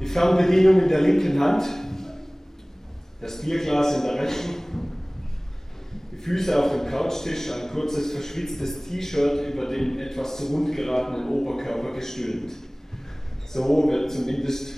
Die Fernbedienung in der linken Hand, das Bierglas in der rechten, die Füße auf dem Couchtisch, ein kurzes verschwitztes T-Shirt über den etwas zu rund geratenen Oberkörper gestülpt. So wird zumindest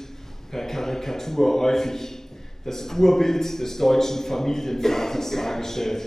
per Karikatur häufig das Urbild des deutschen Familienvaters dargestellt.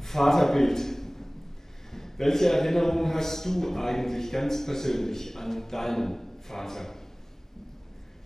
Vaterbild. Welche Erinnerungen hast du eigentlich ganz persönlich an deinen Vater?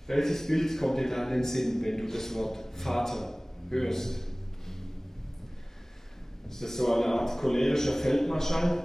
Welches Bild kommt dir da in den Sinn, wenn du das Wort Vater hörst? Ist das so eine Art cholerischer Feldmarschall,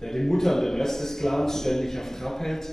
der die Mutter und den Rest des Clans ständig auf Trab hält?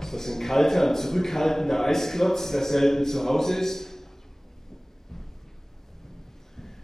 Ist das ein kalter zurückhaltender Eisklotz, der selten zu Hause ist?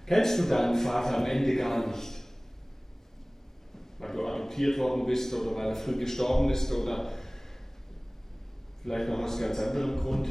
Kennst du deinen Vater am Ende gar nicht? Adoptiert worden bist oder weil er früh gestorben ist oder vielleicht noch aus ganz anderem Grund?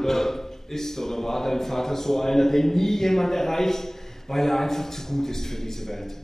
Oder ist oder war dein Vater so einer, den nie jemand erreicht, weil er einfach zu gut ist für diese Welt?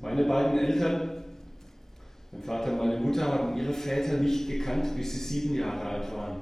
Meine beiden Eltern, mein Vater und meine Mutter, haben ihre Väter nicht gekannt, bis sie sieben Jahre alt waren.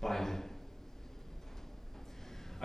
Beide.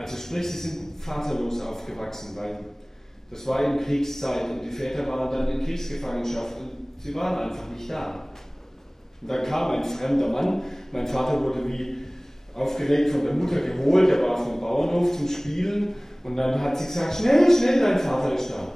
Also sprich, sie sind vaterlos aufgewachsen, weil das war in Kriegszeit und die Väter waren dann in Kriegsgefangenschaft und sie waren einfach nicht da. Und dann kam ein fremder Mann, mein Vater wurde wie aufgeregt von der Mutter geholt, er war vom Bauernhof zum Spielen und dann hat sie gesagt, schnell, schnell, dein Vater ist da.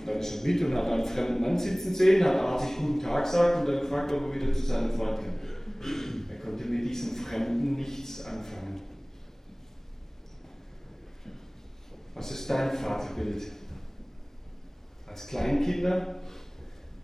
Und dann ist er mit und hat einen fremden Mann sitzen sehen, hat artig guten Tag gesagt und dann gefragt, ob er wieder zu seinem Freund kann. Er konnte mit diesem Fremden nichts anfangen. Was ist dein Vaterbild? Als Kleinkinder,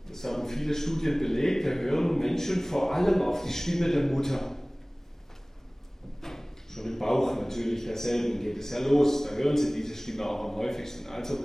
das haben viele Studien belegt, da hören Menschen vor allem auf die Stimme der Mutter. Schon im Bauch natürlich derselben geht es ja los, da hören sie diese Stimme auch am häufigsten. Also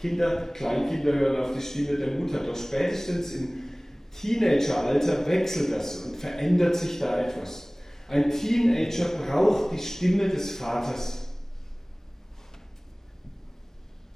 Kinder, Kleinkinder hören auf die Stimme der Mutter, doch spätestens im Teenageralter wechselt das und verändert sich da etwas. Ein Teenager braucht die Stimme des Vaters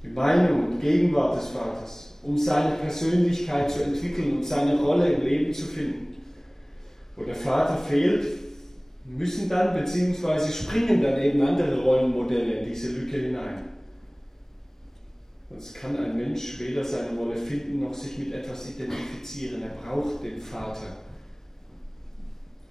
die Meinung und Gegenwart des Vaters, um seine Persönlichkeit zu entwickeln und seine Rolle im Leben zu finden. Wo der Vater fehlt, müssen dann bzw. springen dann eben andere Rollenmodelle in diese Lücke hinein. Sonst kann ein Mensch weder seine Rolle finden noch sich mit etwas identifizieren. Er braucht den Vater.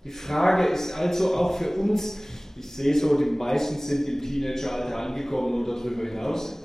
Die Frage ist also auch für uns, ich sehe so, die meisten sind im Teenageralter angekommen oder darüber hinaus.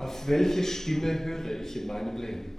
Auf welche Stimme höre ich in meinem Leben?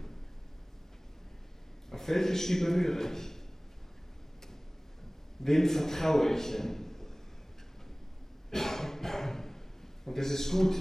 Auf welche Stimme höre ich? Wem vertraue ich denn? Und es ist gut,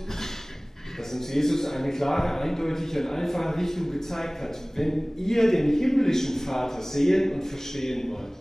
dass uns Jesus eine klare, eindeutige und einfache Richtung gezeigt hat. Wenn ihr den himmlischen Vater sehen und verstehen wollt,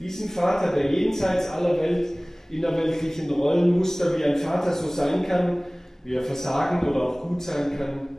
diesen Vater, der jenseits aller Welt, innerweltlichen Rollenmuster wie ein Vater so sein kann, wie er versagen oder auch gut sein kann,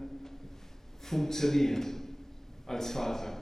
funktioniert als Vater.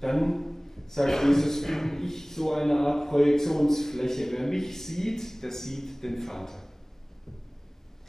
Dann sagt Jesus, bin ich so eine Art Projektionsfläche. Wer mich sieht, der sieht den Vater.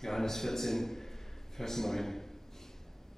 Johannes 14, Vers 9.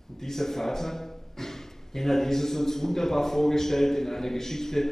Und dieser Vater, den hat Jesus uns wunderbar vorgestellt in einer Geschichte,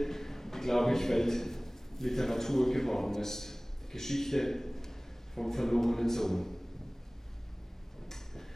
die, glaube ich, Weltliteratur geworden ist. Die Geschichte vom verlorenen Sohn.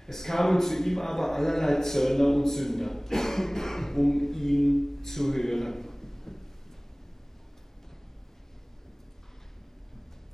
Es kamen zu ihm aber allerlei Zöllner und Sünder, um ihn zu hören.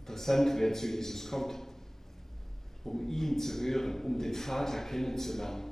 Interessant, wer zu Jesus kommt, um ihn zu hören, um den Vater kennenzulernen.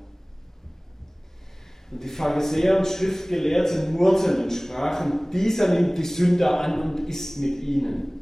Und die Pharisäer und Schriftgelehrten murrten und sprachen, dieser nimmt die Sünder an und ist mit ihnen.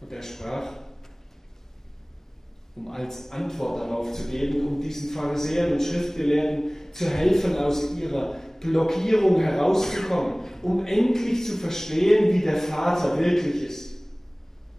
Und er sprach, um als Antwort darauf zu geben, um diesen Pharisäern und Schriftgelehrten zu helfen, aus ihrer Blockierung herauszukommen, um endlich zu verstehen, wie der Vater wirklich ist.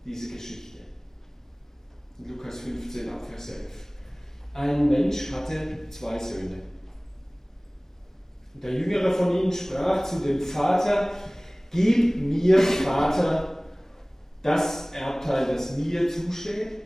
Diese Geschichte. In Lukas 15 ab Vers 11. Ein Mensch hatte zwei Söhne. der Jüngere von ihnen sprach zu dem Vater, Gib mir, Vater, das Erbteil, das mir zusteht.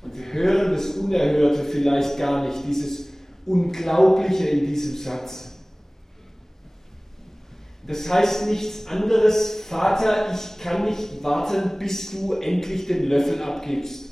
Und wir hören das Unerhörte vielleicht gar nicht, dieses Unglaubliche in diesem Satz. Das heißt nichts anderes, Vater, ich kann nicht warten, bis du endlich den Löffel abgibst.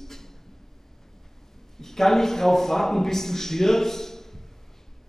Ich kann nicht darauf warten, bis du stirbst.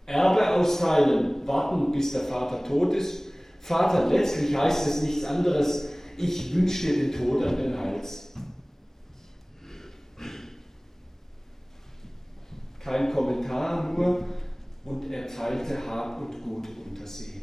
Erbe austeilen, warten, bis der Vater tot ist. Vater, letztlich heißt es nichts anderes, ich wünsche dir den Tod an den Hals. Kein Kommentar, nur und er teilte Hab und Gut unter sie.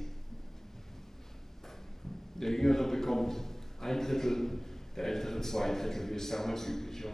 Der Jüngere bekommt ein Drittel, der Ältere zwei Drittel, wie es damals üblich war.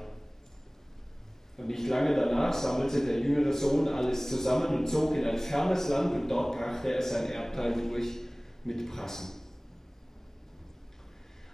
Und nicht lange danach sammelte der jüngere Sohn alles zusammen und zog in ein fernes Land und dort brachte er sein Erbteil durch mit Prassen.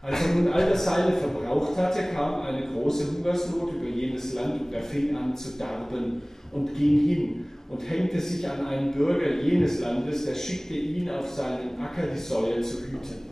Als er nun all das Seine verbraucht hatte, kam eine große Hungersnot über jenes Land und er fing an zu darben und ging hin und hängte sich an einen Bürger jenes Landes, der schickte ihn auf seinen Acker die Säue zu hüten.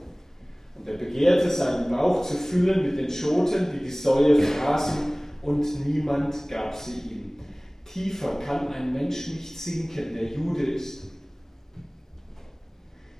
Und er begehrte seinen Bauch zu füllen mit den Schoten, die die Säue fraßen, und niemand gab sie ihm. Tiefer kann ein Mensch nicht sinken, der Jude ist.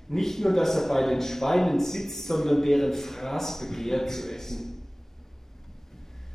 Nicht nur, dass er bei den Schweinen sitzt, sondern deren Fraß begehrt zu essen.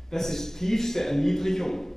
Das ist tiefste Erniedrigung.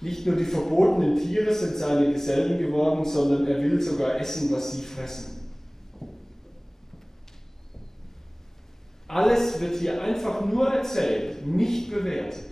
Nicht nur die verbotenen Tiere sind seine Gesellen geworden, sondern er will sogar essen, was sie fressen. Alles wird hier einfach nur erzählt, nicht bewertet.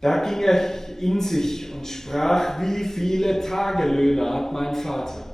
Da ging er in sich und sprach, wie viele Tagelöhner hat mein Vater?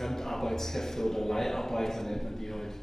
Fremdarbeitskräfte oder Leiharbeiter nennt man die heute.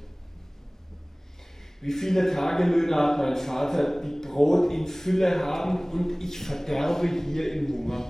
Wie viele Tagelöhner hat mein Vater, die Brot in Fülle haben und ich verderbe hier im Hunger?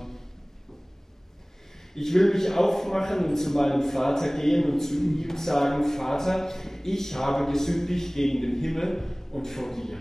Ich will mich aufmachen und zu meinem Vater gehen und zu ihm sagen, Vater, ich habe gesündigt gegen den Himmel und vor dir.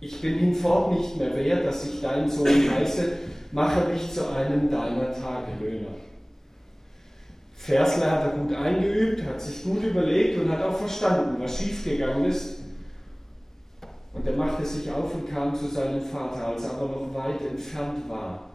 Ich bin hinfort nicht mehr wert, dass ich dein Sohn heiße, mache mich zu einem deiner Tagelöhner. Versler hat er gut eingeübt, hat sich gut überlegt und hat auch verstanden, was schiefgegangen ist. Und er machte sich auf und kam zu seinem Vater, als er aber noch weit entfernt war.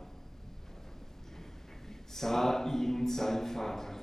Sah ihn sein Vater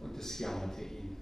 und es jammerte ihn.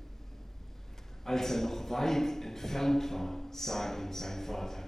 Als er noch weit entfernt war, sah ihn sein Vater.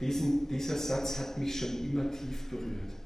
Diesen, dieser Satz hat mich schon immer tief berührt.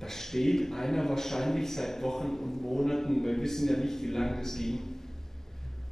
Da steht einer wahrscheinlich seit Wochen und Monaten, wir wissen ja nicht, wie lange das ging,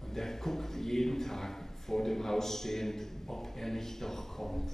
und der guckt jeden Tag vor dem Haus stehend, ob er nicht doch kommt.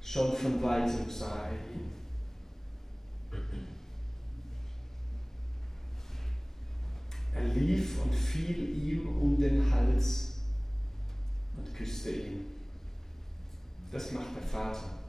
Schon von weitem sah er ihn. Er lief und fiel ihm um den Hals und küsste ihn. Das macht der Vater.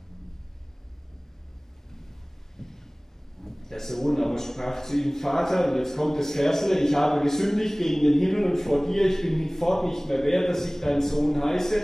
Der Sohn aber sprach zu ihm, Vater, und jetzt kommt das Versle, ich habe gesündigt gegen den Himmel und vor dir, ich bin hinfort nicht mehr wert, dass ich dein Sohn heiße.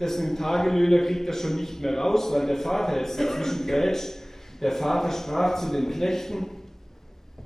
Dem Tagelöhner kriegt er schon nicht mehr raus, weil der Vater jetzt dazwischen grätscht. Der Vater sprach zu den Knechten,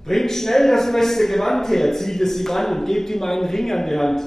bringt schnell das beste Gewand her, zieht es ihm an und gebt ihm einen Ring an die Hand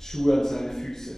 Schuhe an seine Füße.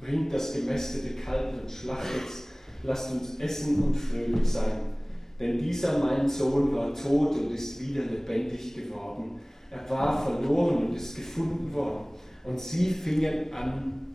Bringt das gemästete Kalb und schlachtet es. Lasst uns essen und fröhlich sein. Denn dieser mein Sohn war tot und ist wieder lebendig geworden. Er war verloren und ist gefunden worden. Und sie fingen an,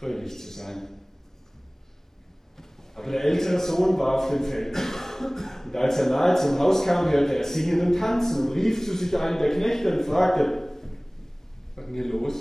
fröhlich zu sein. Aber der ältere Sohn war auf dem Feld. Und als er nahe zum Haus kam, hörte er singen und tanzen und rief zu sich einen der Knechte und fragte, was ist denn los?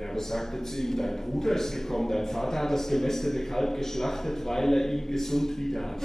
Der aber sagte zu ihm, dein Bruder ist gekommen, dein Vater hat das gemästete Kalb geschlachtet, weil er ihn gesund wieder hat.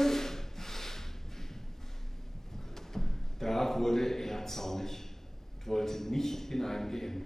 Da wurde er zornig und wollte nicht hineingehen.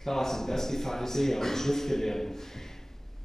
Klar sind das die Pharisäer und Schriftgelehrten,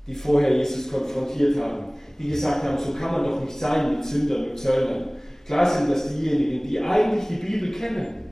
die vorher Jesus konfrontiert haben, die gesagt haben, so kann man doch nicht sein mit Sündern und Zöllnern. Klar sind das diejenigen, die eigentlich die Bibel kennen,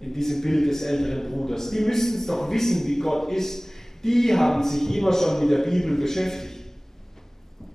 in diesem Bild des älteren Bruders. Die müssten es doch wissen, wie Gott ist. Die haben sich immer schon mit der Bibel beschäftigt,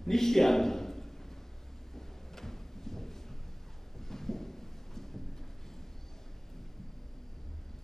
nicht die anderen.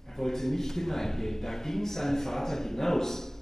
Er wollte nicht hineingehen. Da ging sein Vater hinaus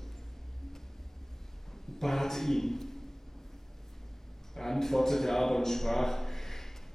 und bat ihn. Er antwortete aber und sprach,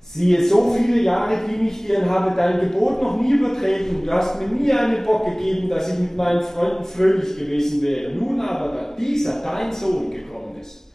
Siehe, so viele Jahre diene ich dir und habe dein Gebot noch nie übertreten. Du hast mir nie einen Bock gegeben, dass ich mit meinen Freunden fröhlich gewesen wäre. Nun aber, da dieser, dein Sohn, gekommen ist,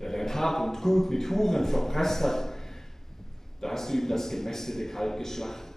der dein Hab und Gut mit Huren verpresst hat, da hast du ihm das gemästete Kalb geschlachtet.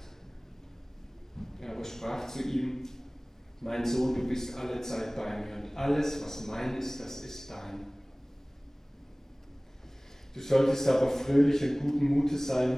Er aber sprach zu ihm, mein Sohn, du bist alle Zeit bei mir und alles, was mein ist, das ist dein. Du solltest aber fröhlich und guten Mutes sein,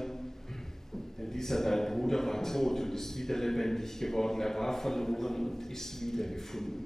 denn dieser dein Bruder war tot und ist wieder lebendig geworden. Er war verloren und ist wiedergefunden.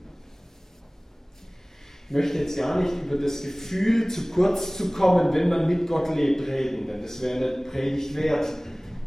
Ich möchte jetzt gar nicht über das Gefühl, zu kurz zu kommen, wenn man mit Gott lebt, reden, denn das wäre eine Predigt wert,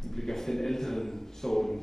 im Blick auf den älteren Sohn.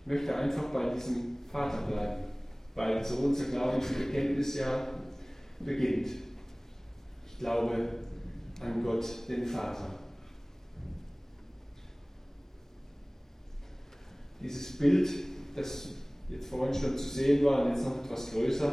Ich möchte einfach bei diesem Vater bleiben, weil so unser Glaubensbekenntnis ja beginnt. Ich glaube an Gott, den Vater. Dieses Bild, das jetzt vorhin schon zu sehen war und jetzt noch etwas größer,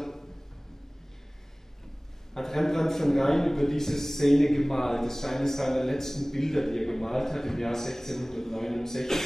hat Rembrandt von Rhein über diese Szene gemalt. Das ist eines seiner letzten Bilder, die er gemalt hat im Jahr 1669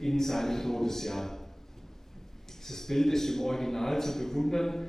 in seinem Todesjahr. Dieses Bild ist im Original zu bewundern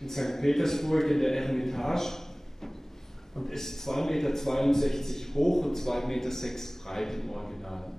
in St. Petersburg in der Eremitage und ist 2,62 Meter hoch und 2,06 Meter breit im Original.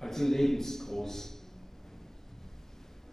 Also lebensgroß.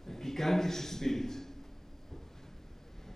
Ein gigantisches Bild.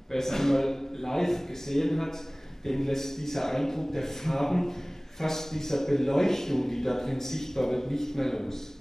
Wer es einmal live gesehen hat, den lässt dieser Eindruck der Farben, fast dieser Beleuchtung, die da drin sichtbar wird, nicht mehr los.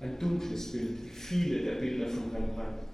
Ein dunkles Bild, wie viele der Bilder von Rembrandt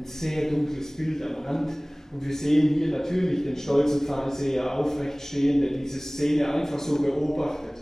ein sehr dunkles Bild am Rand. Und wir sehen hier natürlich den stolzen Pharisäer aufrecht stehen, der diese Szene einfach so beobachtet.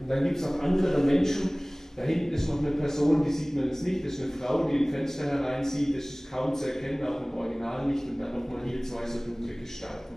Und dann gibt es noch andere Menschen. Da hinten ist noch eine Person, die sieht man jetzt nicht. Das ist eine Frau, die im Fenster hereinsieht. Das ist kaum zu erkennen, auch im Original nicht. Und dann nochmal hier zwei so dunkle Gestalten.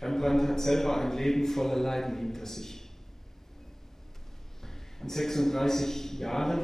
Rembrandt hat selber ein Leben voller Leiden hinter sich. In 36 Jahren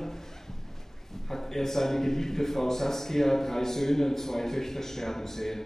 hat er seine geliebte Frau Saskia, drei Söhne und zwei Töchter sterben sehen.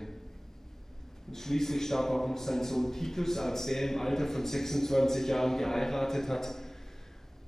Und schließlich starb auch noch sein Sohn Titus, als er im Alter von 26 Jahren geheiratet hat,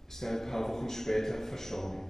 ist er ein paar Wochen später verstorben.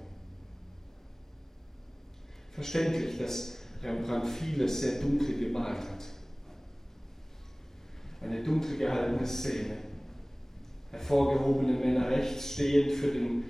Verständlich, dass Rembrandt vieles sehr dunkel gemalt hat. Eine dunkel gehaltene Szene. Hervorgehobene Männer rechts stehend für den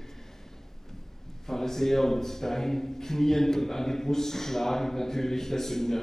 Pharisäer und dahin kniend und an die Brust schlagend natürlich der Sünder.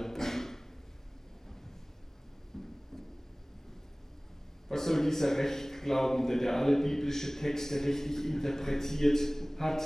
Was soll dieser Rechtglaubende, der alle biblischen Texte richtig interpretiert hat,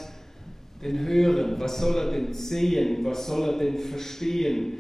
denn hören? Was soll er denn sehen? Was soll er denn verstehen?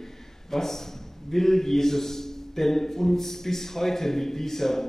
Was will Jesus denn uns bis heute mit dieser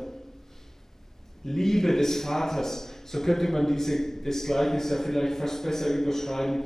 Liebe des Vaters so könnte man diese, das Gleichnis ja vielleicht fast besser überschreiben,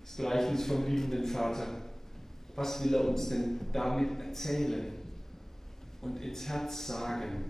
das Gleichnis vom liebenden Vater. Was will er uns denn damit erzählen und ins Herz sagen?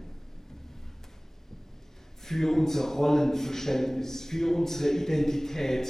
Für unser Rollenverständnis, für unsere Identität,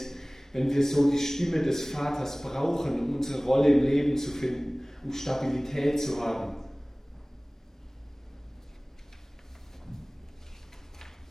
wenn wir so die Stimme des Vaters brauchen, um unsere Rolle im Leben zu finden, um Stabilität zu haben.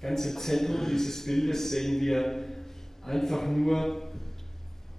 Ganz im Zentrum dieses Bildes sehen wir einfach nur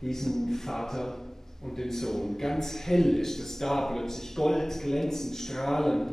diesen Vater und den Sohn. Ganz hell ist es da plötzlich, gold, glänzend, strahlend.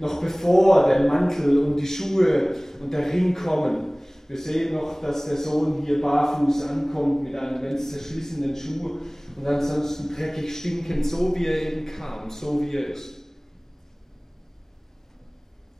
Noch bevor der Mantel und die Schuhe und der Ring kommen, wir sehen noch, dass der Sohn hier barfuß ankommt mit einem ganz zerschlissenen Schuh und ansonsten dreckig stinkend, so wie er eben kam, so wie er ist.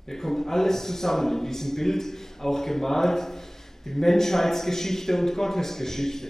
Hier kommt alles zusammen in diesem Bild, auch gemalt, die Menschheitsgeschichte und Gottesgeschichte.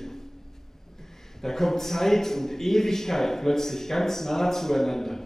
Da kommt Zeit und Ewigkeit plötzlich ganz nah zueinander.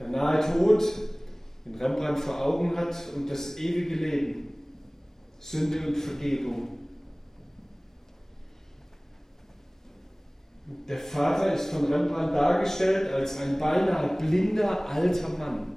Der nahe Tod, den Rembrandt vor Augen hat, und das ewige Leben, Sünde und Vergebung. Der Vater ist von Rembrandt dargestellt als ein beinahe blinder alter Mann.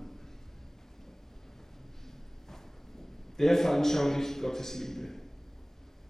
Der veranschaulicht Gottes Liebe.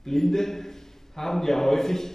Blinde haben ja häufig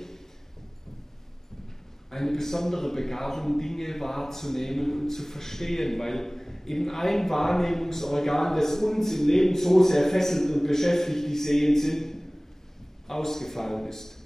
eine besondere Begabung, Dinge wahrzunehmen und zu verstehen, weil eben ein Wahrnehmungsorgan, das uns im Leben so sehr fesselt und beschäftigt, die sehend sind, ausgefallen ist.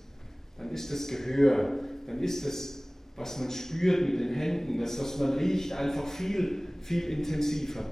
Dann ist das Gehör, dann ist das, was man spürt mit den Händen, das, was man riecht, einfach viel, viel intensiver.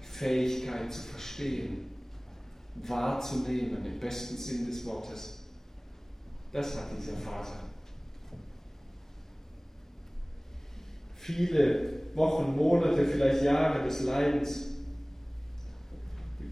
Fähigkeit zu verstehen, wahrzunehmen, im besten Sinn des Wortes. Das hat dieser Vater. Viele Wochen, Monate, vielleicht Jahre des Leidens,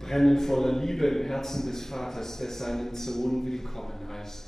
brennen voller Liebe im Herzen des Vaters, der seinen Sohn willkommen heißt.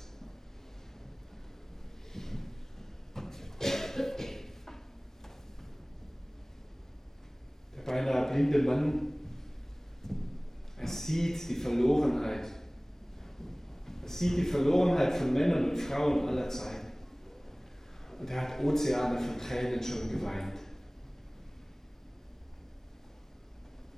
Der beinahe blinde Mann, er sieht die Verlorenheit sieht die Verlorenheit von Männern und Frauen aller Zeiten. Und er hat Ozeane von Tränen schon geweint.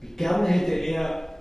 Wie gern hätte er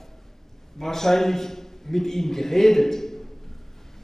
wahrscheinlich mit ihm geredet,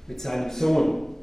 mit seinem Sohn,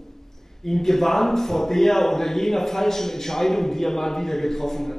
ihn gewarnt vor der oder jener falschen Entscheidung, die er mal wieder getroffen hat.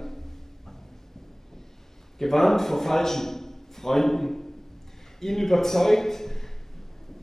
Gewarnt vor falschen Freunden, ihn überzeugt,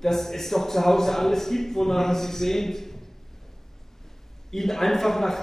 dass es doch zu Hause alles gibt, wonach er sich sehnt. Ihn einfach nach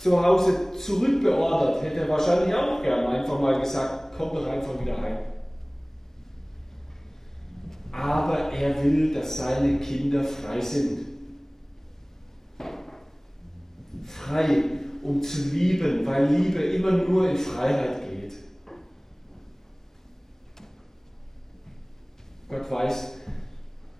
zu Hause zurückbeordert, hätte er wahrscheinlich auch gern einfach mal gesagt, komm doch einfach wieder heim. Aber er will, dass seine Kinder frei sind. Frei, um zu lieben, weil Liebe immer nur in Freiheit geht. Gott weiß,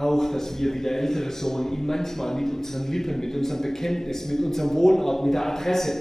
auch, dass wir wie der ältere Sohn ihm manchmal mit unseren Lippen, mit unserem Bekenntnis, mit unserem Wohnort, mit der Adresse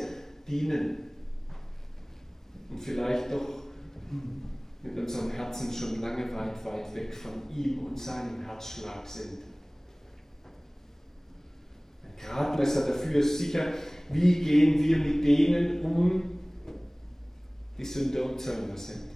dienen. Und vielleicht doch mit unserem Herzen schon lange weit, weit weg von ihm und seinem Herzschlag sind. Ein Gradmesser dafür ist sicher, wie gehen wir mit denen um, die Sünder und Zöllner sind.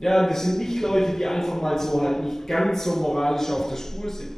Ja, das sind nicht Leute, die einfach mal so halt nicht ganz so moralisch auf der Spur sind.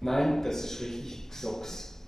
Nein, das ist richtig Xox.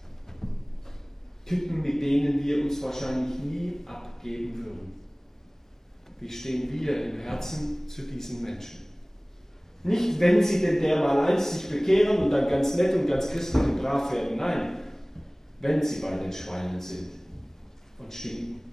Typen, mit denen wir uns wahrscheinlich nie abgeben würden. Wie stehen wir im Herzen zu diesen Menschen? Nicht, wenn sie denn dermal sich bekehren und dann ganz nett und ganz christlich und brav werden. Nein, wenn sie bei den Schweinen sind und stinken.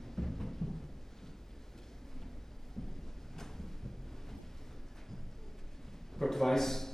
Gott weiß,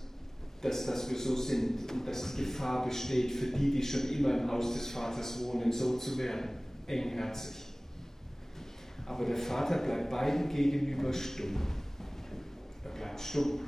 dass, dass wir so sind und dass Gefahr besteht für die, die schon immer im Haus des Vaters wohnen, so zu werden, engherzig. Aber der Vater bleibt beiden gegenüber stumm. Er bleibt stumm.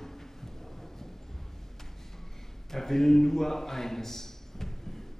Er will nur eines.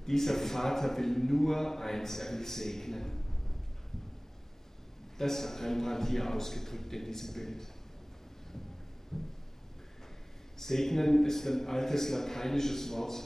Dieser Vater will nur eins, er will segnen. Das hat Rembrandt hier ausgedrückt in diesem Bild. Segnen ist ein altes lateinisches Wort,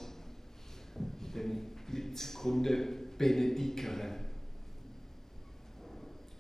dem liegt zugrunde benedicere.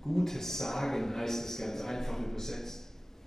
Gutes sagen heißt es ganz einfach übersetzt.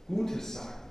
Gutes sagen.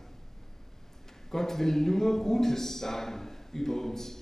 Gott will nur Gutes sagen über uns.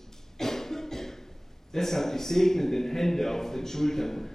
Deshalb die segnenden Hände auf den Schultern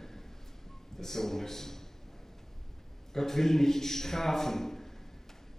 des Sohnes. Gott will nicht strafen,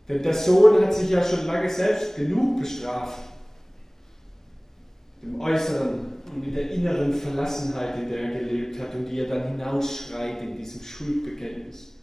denn der Sohn hat sich ja schon lange selbst genug bestraft. Im Äußeren und mit der inneren Verlassenheit, in der er gelebt hat und die er dann hinausschreit in diesem Schuldbekenntnis.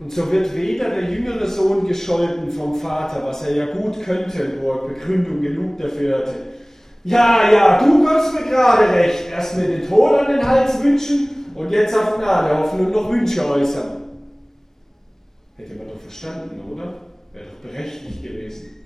Und so wird weder der jüngere Sohn gescholten vom Vater, was er ja gut könnte, wo er Begründung genug dafür hatte. Ja, ja, du konntest mir gerade recht. Erst mir den Tod an den Hals wünschen und jetzt auf Gnade hoffen und noch Wünsche äußern. Hätte man doch verstanden, oder? Wäre doch berechtigt gewesen.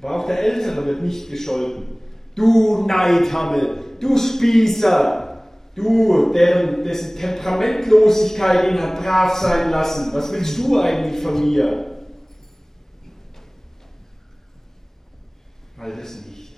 Aber auch der Ältere wird nicht gescholten. Du Neidhammel, du Spießer, du, deren, dessen Temperamentlosigkeit ihn hat brav sein lassen. Was willst du eigentlich von mir? All das nicht.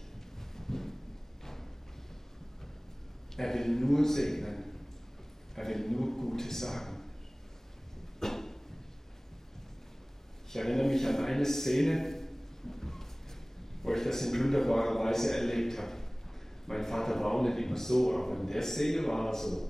Er will nur segnen. Er will nur Gutes sagen. Ich erinnere mich an eine Szene, wo ich das in wunderbarer Weise erlebt habe. Mein Vater war auch nicht immer so, aber in der Szene war er so.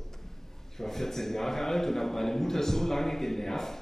Ich war 14 Jahre alt und habe meine Mutter so lange genervt,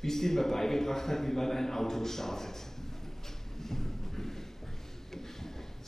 bis die mir beigebracht hat, wie man ein Auto startet.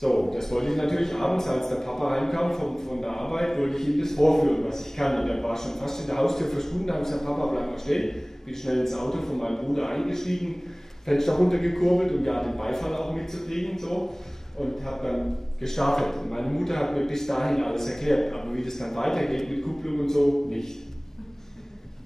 So, das wollte ich natürlich abends, als der Papa heimkam von, von der Arbeit, wollte ich ihm das vorführen, was ich kann. Und er war schon fast in der Haustür verschwunden, da habe ich gesagt, Papa, bleib mal stehen. Bin schnell ins Auto von meinem Bruder eingestiegen, Fenster runtergekurbelt, um ja den Beifall auch mitzukriegen. So. Und habe dann gestartet. Und meine Mutter hat mir bis dahin alles erklärt, aber wie das dann weitergeht mit Kupplung und so, nicht.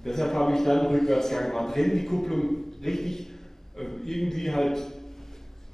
Deshalb habe ich dann Rückwärtsgang war drin, die Kupplung richtig äh, irgendwie halt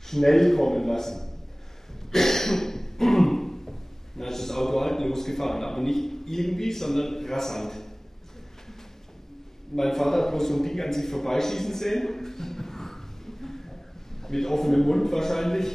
schnell kommen lassen. Dann ist das Auto halt losgefahren, aber nicht irgendwie, sondern rasant. Mein Vater hat bloß so ein Ding an sich vorbeischießen sehen, mit offenem Mund wahrscheinlich.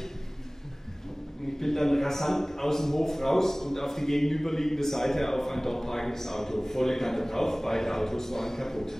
Und ich bin dann rasant aus dem Hof raus und auf die gegenüberliegende Seite auf ein dort parkendes Auto. Volle Kante drauf, beide Autos waren kaputt.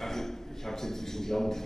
Also ich habe es inzwischen gelernt.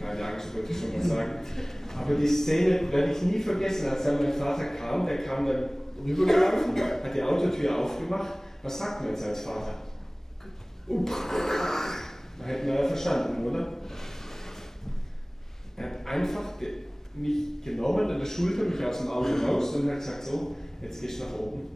Keine Angst, wollte ich schon mal sagen. Aber die Szene werde ich nie vergessen, als dann mein Vater kam, der kam dann rübergelaufen, hat die Autotür aufgemacht. Was sagt man jetzt als Vater? Da hätten wir ja verstanden, oder? Er hat einfach mich genommen an der Schulter, mich aus dem Auto raus und hat gesagt, so, jetzt gehst du nach oben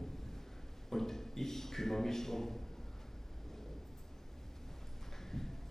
und ich kümmere mich drum.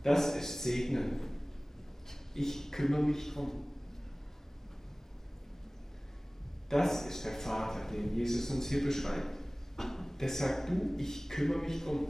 Das ist Segnen. Ich kümmere mich drum. Das ist der Vater, den Jesus uns hier beschreibt. Der sagt, du, ich kümmere mich drum.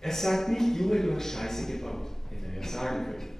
Er sagt nicht, Junge, du hast Scheiße gebaut. Hätte er ja sagen können.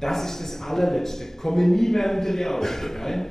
Das ist das allerletzte. Komme nie mehr unter die Augen. Nein,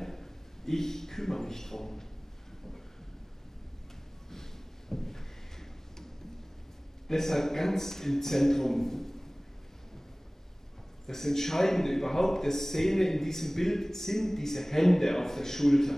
ich kümmere mich drum. Deshalb ganz im Zentrum. Das Entscheidende überhaupt der Szene in diesem Bild sind diese Hände auf der Schulter.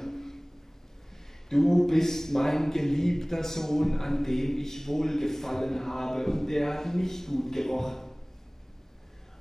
Du bist mein geliebter Sohn, an dem ich wohlgefallen habe, und der hat nicht gut gerochen.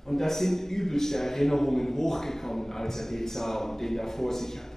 Und das sind übelste Erinnerungen hochgekommen, als er den sah und den da vor sich hatte.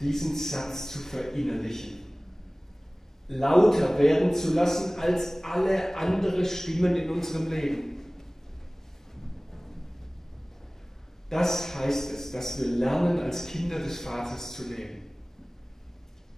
Diesen Satz zu verinnerlichen lauter werden zu lassen als alle anderen Stimmen in unserem Leben. Das heißt es, dass wir lernen, als Kinder des Vaters zu leben.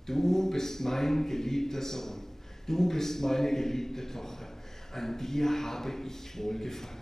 Du bist mein geliebter Sohn. Du bist meine geliebte Tochter. An dir habe ich wohlgefallen.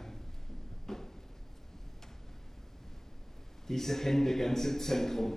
Diese Hände ganz im Zentrum.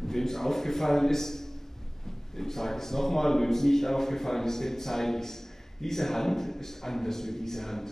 Und wem es aufgefallen ist, dem sage ich es nochmal, wenn es nicht aufgefallen ist, dem zeige ich es. Diese Hand ist anders wie diese Hand.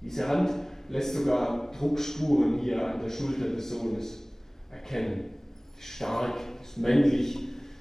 Diese Hand lässt sogar Druckspuren hier an der Schulter des Sohnes erkennen. Die ist stark, die ist männlich,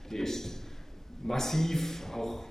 die ist massiv, auch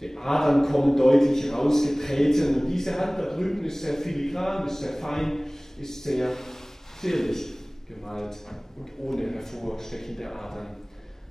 die Adern kommen deutlich rausgetreten. Und diese Hand da drüben ist sehr filigran, ist sehr fein, ist sehr zierlich gemalt und ohne hervorstechende Adern.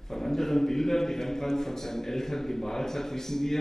Von anderen Bildern, die Rembrandt von seinen Eltern gemalt hat, wissen wir,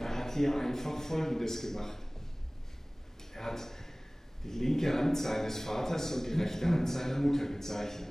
er hat hier einfach Folgendes gemacht. Er hat die linke Hand seines Vaters und die rechte Hand seiner Mutter gezeichnet.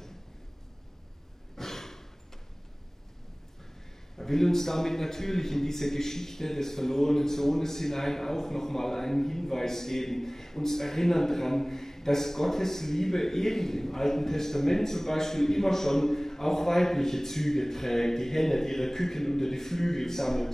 Er will uns damit natürlich in diese Geschichte des verlorenen Sohnes hinein auch nochmal einen Hinweis geben, uns erinnern daran, dass Gottes Liebe eben im Alten Testament zum Beispiel immer schon auch weibliche Züge trägt, die Henne, die ihre Küken unter die Flügel sammelt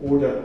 oder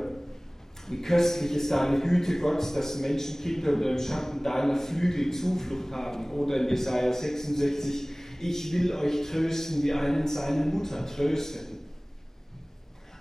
Wie köstlich ist deine Güte, Gott, dass Menschenkinder unter dem Schatten deiner Flügel Zuflucht haben. Oder in Jesaja 66, ich will euch trösten, wie einen seine Mutter tröstet.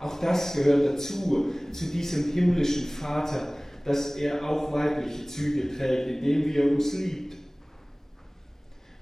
Auch das gehört dazu, zu diesem himmlischen Vater, dass er auch weibliche Züge trägt, indem er uns liebt.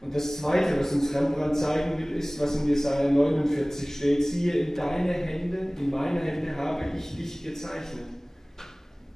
Und das Zweite, was uns Rembrandt zeigen will, ist, was in Jesaja 49 steht: Siehe, in deine Hände, in meine Hände habe ich dich gezeichnet.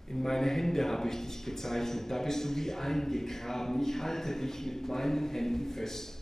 In meine Hände habe ich dich gezeichnet. Da bist du wie eingegraben. Ich halte dich mit meinen Händen fest.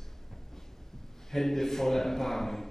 Hände voller Erbarmen.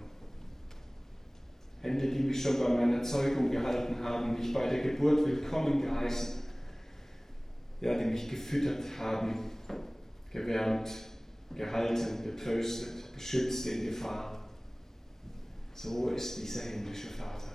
Hände, die mich schon bei meiner Zeugung gehalten haben, mich bei der Geburt willkommen geheißen, ja, die mich gefüttert haben, gewärmt, gehalten, getröstet, beschützt in Gefahr. So ist dieser himmlische Vater.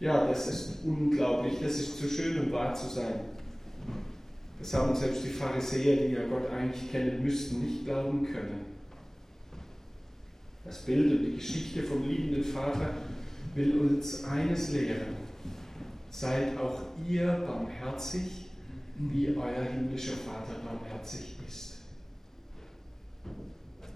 Ja, das ist unglaublich, das ist zu schön, um wahr zu sein. Das haben selbst die Pharisäer, die ja Gott eigentlich kennen müssten, nicht glauben können. Das Bild und die Geschichte vom liebenden Vater will uns eines lehren. Seid auch ihr barmherzig, wie euer himmlischer Vater barmherzig ist.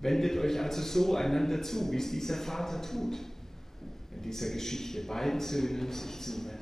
Wendet euch also so einander zu, wie es dieser Vater tut, in dieser Geschichte beiden Söhnen sich zuwendet.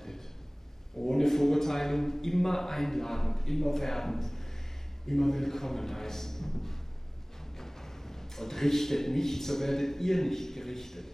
Ohne Verurteilung, immer einladend, immer werbend, immer willkommen heißen. Und richtet nicht, so werdet ihr nicht gerichtet.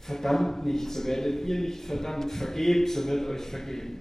Verdammt nicht, so werdet ihr nicht verdammt. Vergebt, so wird euch vergeben.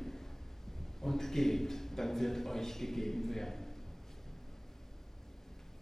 Und gebt, dann wird euch gegeben werden.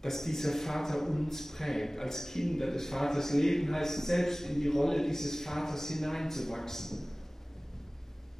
Dass dieser Vater uns prägt, als Kinder des Vaters leben, heißt selbst in die Rolle dieses Vaters hineinzuwachsen.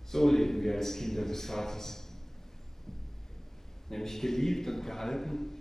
So leben wir als Kinder des Vaters. Nämlich geliebt und gehalten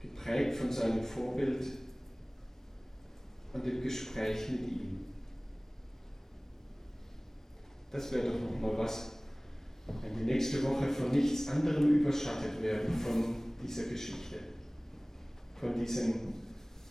geprägt von seinem Vorbild und dem Gespräch mit ihm. Das wäre doch nochmal was, wenn die nächste Woche von nichts anderem überschattet werden von dieser Geschichte, von diesem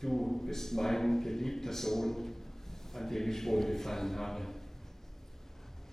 Du bist mein geliebter Sohn, an dem ich wohlgefallen habe.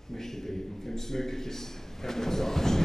Ich möchte beten. Wenn es möglich ist, können wir so aufstehen.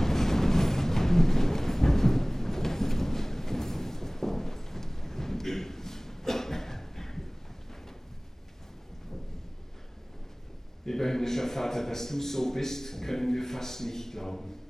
Lieber himmlischer Vater, dass du so bist, können wir fast nicht glauben.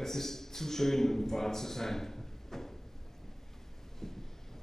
Das ist zu schön, um wahr zu sein.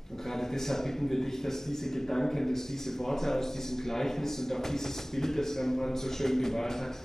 Und gerade deshalb bitten wir dich, dass diese Gedanken, dass diese Worte aus diesem Gleichnis und auch dieses Bild, das Rembrandt so schön gewahrt hat,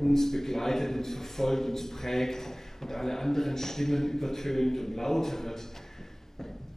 uns begleitet, uns verfolgt, uns prägt und alle anderen Stimmen übertönt und lauter wird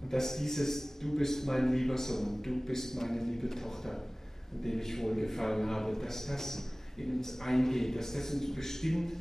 und dass dieses, du bist mein lieber Sohn, du bist meine liebe Tochter, an dem ich wohlgefallen habe, dass das in uns eingeht, dass das uns bestimmt,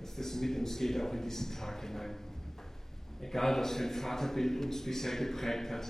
dass das mit uns geht, auch in diesen Tag hinein. Egal, was für ein Vaterbild uns bisher geprägt hat,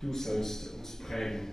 du sollst uns prägen.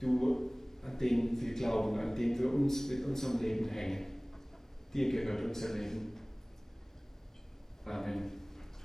Du, an den wir glauben, an den wir uns mit unserem Leben hängen. Dir gehört unser Leben. Amen.